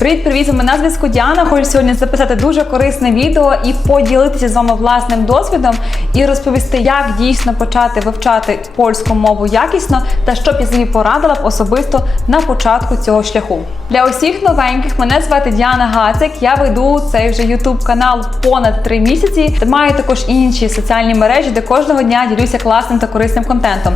Привіт, привіт! Мене на зв'язку Діана. Хочу сьогодні записати дуже корисне відео і поділитися з вами власним досвідом і розповісти, як дійсно почати вивчати польську мову якісно та що б я собі порадила б особисто на початку цього шляху. Для усіх новеньких мене звати Діана Гацик. Я веду цей вже YouTube канал понад три місяці. Маю також інші соціальні мережі, де кожного дня ділюся класним та корисним контентом.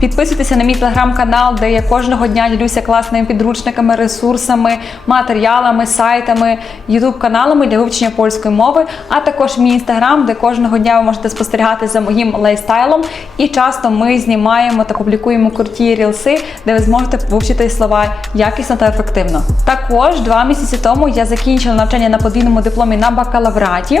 Підписуйтеся на мій телеграм-канал, де я кожного дня ділюся класними підручниками, ресурсами, матеріалами, сайтами, youtube каналами для вивчення польської мови, а також мій інстаграм, де кожного дня ви можете спостерігати за моїм лайфстайлом. І часто ми знімаємо та публікуємо круті рілси, де ви зможете вивчити слова якісно та ефективно. Також два місяці тому я закінчила навчання на подвійному дипломі на бакалавраті.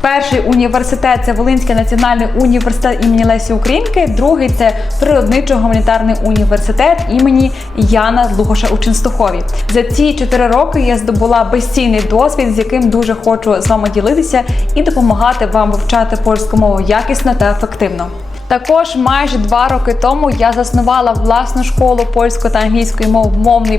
Перший університет це Волинський національний університет імені Лесі Українки, другий це природничо-гуманітарний університет імені Яна Лугоша у Ченстухові. За ці чотири роки я здобула безцінний досвід, з яким дуже хочу з вами ділитися і допомагати вам вивчати польську мову якісно та ефективно. Також майже два роки тому я заснувала власну школу польської та англійської мов мовний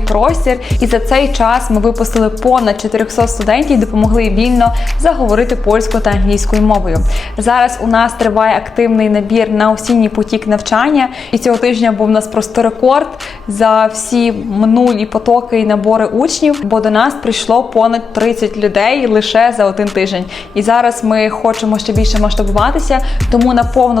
простір, і за цей час ми випустили понад 400 студентів і допомогли вільно заговорити польською та англійською мовою. Зараз у нас триває активний набір на осінній потік навчання, і цього тижня був у нас просто рекорд за всі минулі потоки і набори учнів, бо до нас прийшло понад 30 людей лише за один тиждень. І зараз ми хочемо ще більше масштабуватися, тому наповно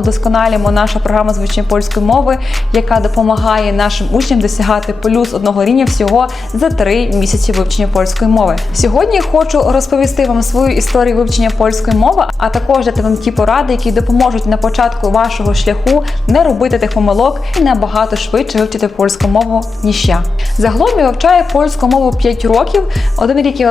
досконалі наша програма з вивчення польської мови, яка допомагає нашим учням досягати плюс одного рівня всього за три місяці вивчення польської мови. Сьогодні хочу розповісти вам свою історію вивчення польської мови, а також дати вам ті поради, які допоможуть на початку вашого шляху не робити тих помилок і набагато швидше вивчити польську мову ніж я. Загалом я вивчаю польську мову 5 років. Один рік я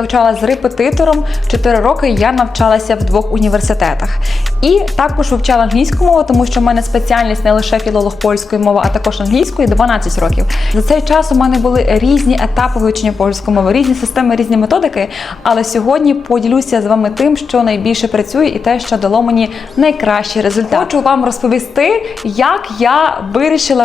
вивчала з репетитором, 4 роки я навчалася в двох університетах. І також вивчала англійську мову, тому що в мене спеціальність не лише філолог польської мови, а також англійської 12 років. За цей час у мене були різні етапи вивчення польської мови, різні системи, різні методики. Але сьогодні поділюся з вами тим, що найбільше працює, і те, що дало мені найкращий результат. Хочу вам розповісти, як я вирішила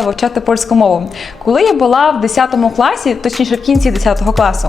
вивчати польську мову. Коли я була в 10 класі, точніше в кінці 10 класу,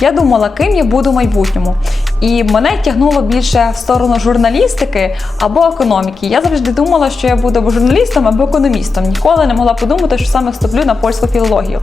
я думала, ким я буду в майбутньому. І мене тягнуло більше в сторону журналістики або економіки. Я завжди думала, що я буду або журналістом, або економістом. Ніколи не могла подумати, що саме вступлю на польську філологію.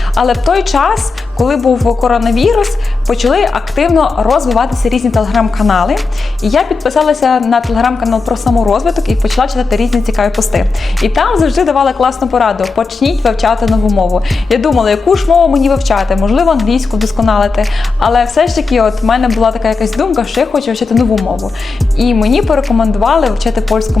Але в той час, коли був коронавірус, почали активно розвиватися різні телеграм-канали. І я підписалася на телеграм-канал про саморозвиток і почала читати різні цікаві пости. І там завжди давали класну пораду: почніть вивчати нову мову. Я думала, яку ж мову мені вивчати, можливо, англійську вдосконалити. Але все ж таки, от в мене була така якась думка, що я хочу вчити нову мову. І мені порекомендували вчити польську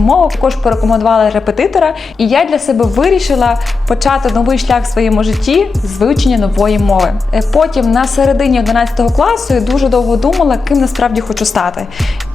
мову, також порекомендували репетитора. І я для себе вирішила почати новий шлях в своєму житті з вивчення нової мови. Е, Потім на середині 11 класу я дуже довго думала, ким насправді хочу стати.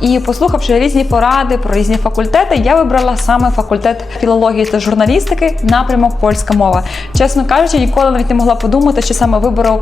І послухавши різні поради про різні факультети, я вибрала саме факультет філології та журналістики, напрямок польська мова. Чесно кажучи, ніколи навіть не могла подумати, що саме виберу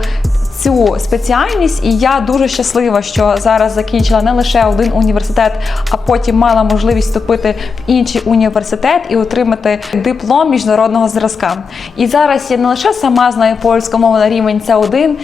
цю спеціальність, і я дуже щаслива, що зараз закінчила не лише один університет, а потім мала можливість вступити в інший університет і отримати диплом міжнародного зразка. І зараз я не лише сама знаю польську мову рівень С1,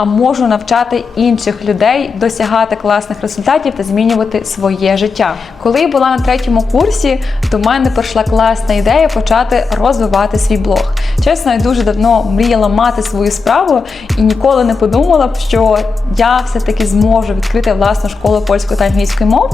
а можу навчати інших людей досягати класних результатів та змінювати своє життя. Коли я була на третьому курсі, до мене прийшла класна ідея почати розвивати свій блог. Чесно, я дуже давно мріяла мати свою справу і ніколи не подумала б, що я все-таки зможу відкрити власну школу польської та англійської мов.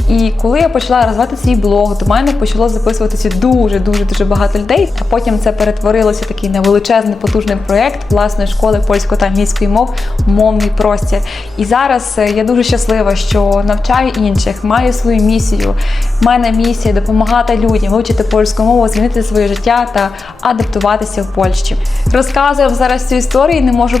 І коли я почала розвивати свій блог, до мене почало записуватися дуже дуже дуже багато людей. А потім це перетворилося такий на величезний потужний проєкт власної школи польської та англійської мов мовний простір. І зараз е, я дуже щаслива, що навчаю інших, маю свою місію. У мене місія допомагати людям вивчити польську мову, змінити своє життя та адаптуватися в Польщі. Розказую зараз цю історію. Не можу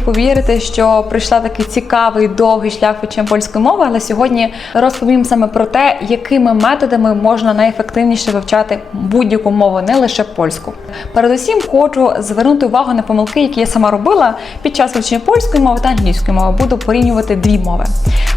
повірити, що прийшла такий цікавий довгий шлях вивчення польської мови, але сьогодні розповім саме про те, якими методами можна найефективніше вивчати будь-яку мову, не лише польську. Передусім хочу звернути увагу на помилки, які я сама робила під час вивчення польської мови та англійської мови. Буду порівнювати дві мови.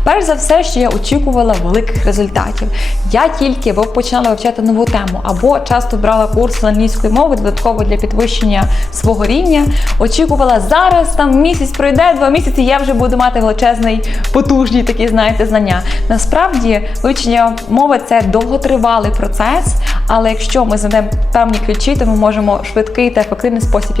Перш за все, що я очікувала великих результатів. Я тільки починала вивчати нову тему, або часто брала курси англійської мови додатково для підвищення свого рівня. Очікувала зараз, там місяць пройде, два місяці я вже буду мати величезний, потужний такий, знаєте, знання. Насправді, вивчення мови це довготривалий процес, але якщо ми знайдемо певні ключі, то ми можемо швидкий та ефективний спосіб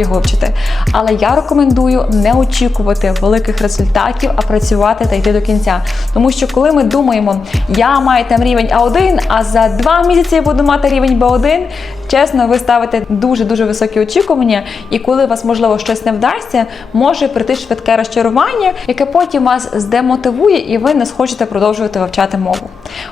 його вивчити. Але я рекомендую не очікувати великих результатів, а працювати та йти до кінця. Тому що коли ми думаємо, я маю там рівень А1, а за два місяці я буду мати рівень Б1, чесно, ви ставите дуже дуже високі очікування, і коли вас можливо щось не вдасться, може прийти швидке розчарування, яке потім вас здемотивує, і ви не схочете продовжувати вивчати мову.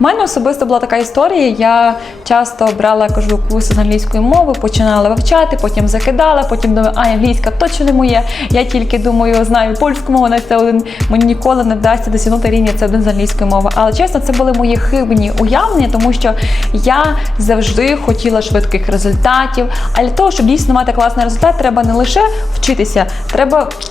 У мене особисто була така історія. Я часто брала кажу курси з англійської мови, починала вивчати, потім закидала, потім думаю, а англійська точно не моє. Я тільки думаю, знаю польську мову, на це один мені ніколи не вдасться досягнути рівня це один з англійської мови. Але чесно, це були мої хибні уявлення, тому що я завжди хотіла швидких результатів. А для того, щоб дійсно мати класний результат, треба не лише вчитися, треба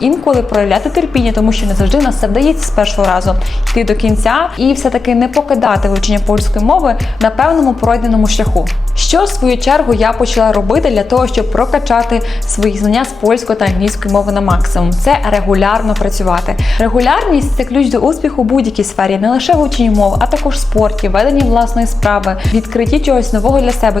інколи проявляти терпіння, тому що не завжди нас це вдається з першого разу йти до кінця і все-таки не покидати вивчення польської мови на певному пройденому шляху. Що в свою чергу я почала робити для того, щоб прокачати свої знання з польської та англійської мови на максимум. Це регулярно працювати. Регулярність це ключ до успіху у будь-якій сфері, не лише вивченні мов, а також спорті, веденні власної справи, відкритті чогось нового для себе.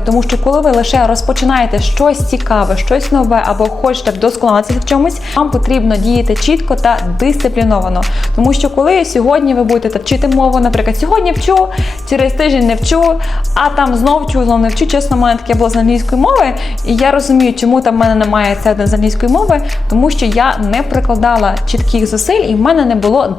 Тому що коли ви лише розпочинаєте щось цікаве, щось нове або хочете вдосконалитися в чомусь, вам потрібно діяти чітко та дисципліновано. Тому що коли сьогодні ви будете вчити мову, наприклад, сьогодні вчу, через тиждень не вчу, а там знов вчу, знов не вчу. Чесно, в мене таке було з англійської мови, і я розумію, чому там в мене немає це з англійської мови, тому що я не прикладала чітких зусиль, і в мене не було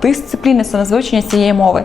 дисципліни самозвучення цієї мови.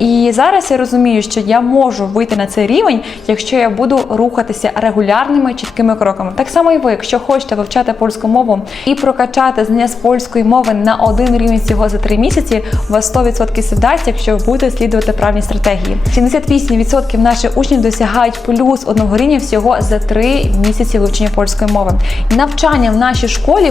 І зараз я розумію, що я можу вийти на цей рівень, якщо я буду рухатися регулярними чіткими кроками. Так само і ви, якщо хочете вивчати польську мову і прокачати знання з польської мови на один рівень всього за три місяці, у вас 100% вдасться, якщо ви будете слідувати правильні стратегії. 78% наших учнів досягають плюс одного рівня всього за три місяці вивчення польської мови. Навчання в нашій школі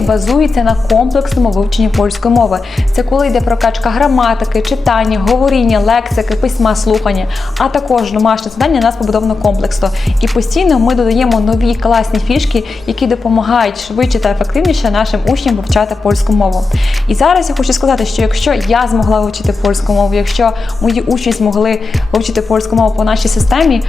базується на комплексному вивченні польської мови. Це коли йде прокачка граматики, читання, говоріння, лексики, письма, слухання, а також домашнє завдання нас побудовано комплексно. І постійно ми додаємо нові класні фішки, які допомагають швидше та ефективніше нашим учням вивчати польську мову. І зараз я хочу сказати, що якщо я змогла вивчити польську мову, якщо мої учні змогли вивчити польську мову по нашій системі,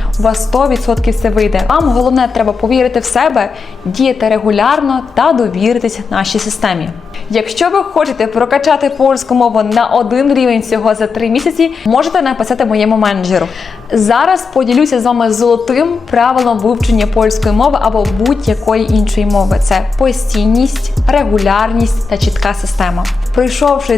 у вас 100% все вийде. Вам головне треба повірити в себе, діяти регулярно та довіритися нашій системі. Якщо ви хочете прокачати польську мову на один рівень всього за три місяці, можете написати моєму менеджеру. Зараз поділюся з вами золотим правилом вивчення польської мови або будь-якої іншої мови. Це постійність, регулярність та чітка система. Пройшовши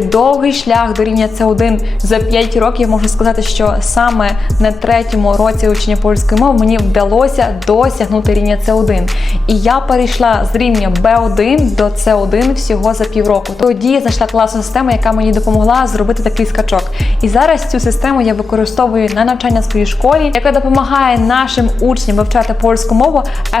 довгий шлях до рівня С1 за 5 років, можу сказати, що саме на третьому році вивчення польської мови мені вдалося досягнути рівня С1. І я перейшла з рівня Б1 до С1 всього за півроку. Тоді я знайшла класну систему, яка мені допомогла зробити такий скачок. І зараз цю систему я використовую на навчання в своїй школі, яка допомагає нашим учням вивчати польську мову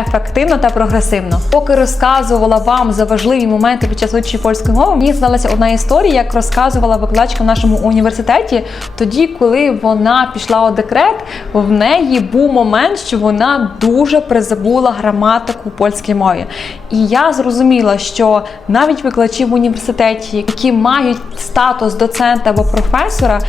ефективно та прогресивно. Поки розказувала вам за важливі моменти під час вивчення польської мови, мені здалася одна історія, як розказувала викладачка в нашому університеті, тоді, коли вона пішла у декрет, в неї був момент, що вона дуже призабула граматику в польській мові. І я зрозуміла, що навіть викладачі в університеті, які мають статус доцента або професора,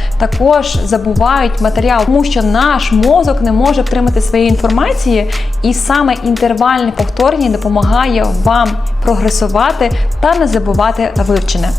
також забувають матеріал, тому що наш мозок не може втримати своєї інформації, і саме інтервальне повторення допомагає вам прогресувати та не забувати вивчене.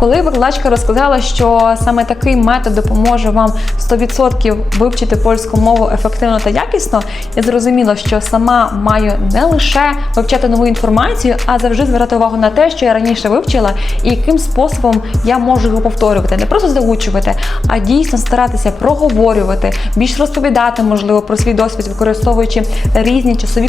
Коли викладачка розказала, що саме такий метод допоможе вам 100% вивчити польську мову ефективно та якісно, я зрозуміла, що сама маю не лише вивчати нову інформацію, а завжди звертати увагу на те, що я раніше вивчила, і яким способом я можу його повторювати, не просто заучувати, а дійсно старатися проговорювати, більш розповідати, можливо, про свій досвід, використовуючи різні часові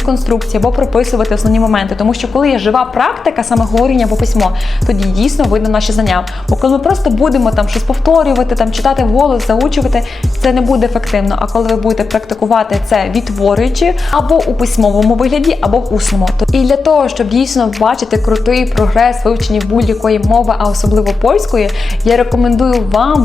конструкції або прописувати основні моменти. Тому що коли є жива практика, саме говоріння або письмо, тоді дійсно видно наші знання. Знання. Бо коли ми просто будемо там щось повторювати, там читати вголос, заучувати, це не буде ефективно. А коли ви будете практикувати це відтворюючи або у письмовому вигляді, або в усному. І для того, щоб дійсно бачити крутий прогрес вивчення будь-якої мови, а особливо польської, я рекомендую вам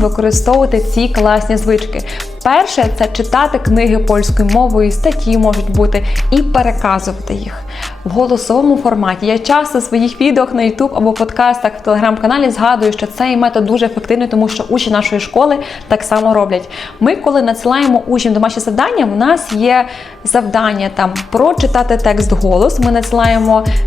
використовувати ці класні звички. Перше це читати книги польською мовою, статті можуть бути, і переказувати їх в голосовому форматі. Я часто в своїх відео на YouTube або подкастах в телеграм-каналі згадую, що цей метод дуже ефективний, тому що учні нашої школи так само роблять. Ми, коли надсилаємо учням домашні завдання, в нас є завдання там прочитати текст голос. Ми надсилаємо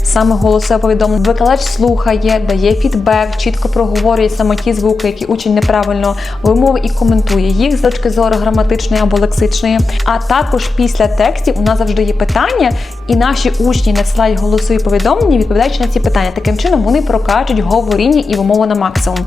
саме голосове повідомлення. Викладач слухає, дає фідбек, чітко проговорює саме ті звуки, які учень неправильно вимовив і коментує їх з точки зору граматичної або лексичної. А також після текстів у нас завжди є питання, і наші учні надсилають голосові повідомлення, відповідаючи на ці питання. Таким чином вони прокачують говоріння і вимову на максимум.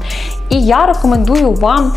І я рекомендую вам.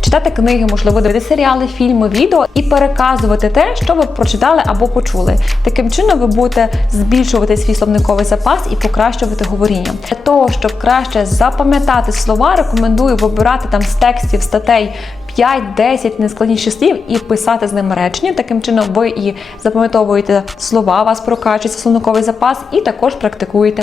Читати книги, можливо, дивитися серіали, фільми, відео і переказувати те, що ви прочитали або почули. Таким чином ви будете збільшувати свій словниковий запас і покращувати говоріння. Для того, щоб краще запам'ятати слова, рекомендую вибирати там з текстів статей 5-10 найскладніших слів і писати з ними речення. Таким чином ви і запам'ятовуєте слова, вас прокачується словниковий запас, і також практикуєте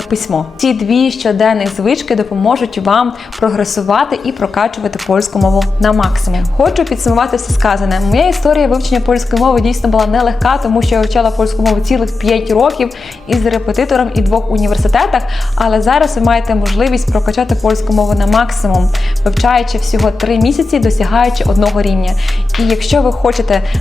письмо. Ці дві щоденних звички допоможуть вам прогресувати і прокачувати польську мову на максимум. Хочу підсумувати все сказане. Моя історія вивчення польської мови дійсно була нелегка, тому що я вивчала польську мову цілих 5 років із репетитором і двох університетах. Але зараз ви маєте можливість прокачати польську мову на максимум, вивчаючи всього 3 місяці, досягаючи одного рівня. І якщо ви хочете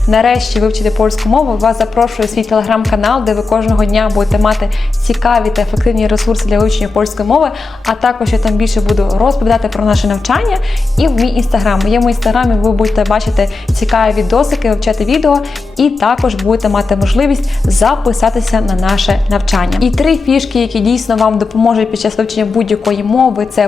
нарешті вивчити польську мову, вас запрошую в свій телеграм-канал, де ви кожного дня будете мати цікаві та ефективні ресурси для вивчення польської мови. А також я там більше буду розповідати про наше навчання і в мій інстаграм. В моєму інстаграмі ви будете бачити цікаві відосики, вивчати відео, і також будете мати можливість записатися на наше навчання. І три фішки, які дійсно вам допоможуть під час вивчення будь-якої мови, це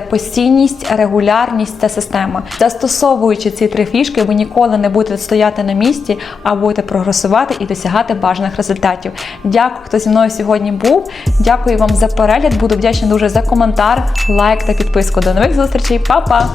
постійність, регулярність та система. Застосовуючи ці три фішки, ви ніколи не будете стояти на місці, а будете прогресувати і досягати бажаних результатів. Дякую, хто зі мною сьогодні був. Дякую вам за перегляд. Буду вдячна дуже за коментар, лайк та підписку. До нових зустрічей, Па-па!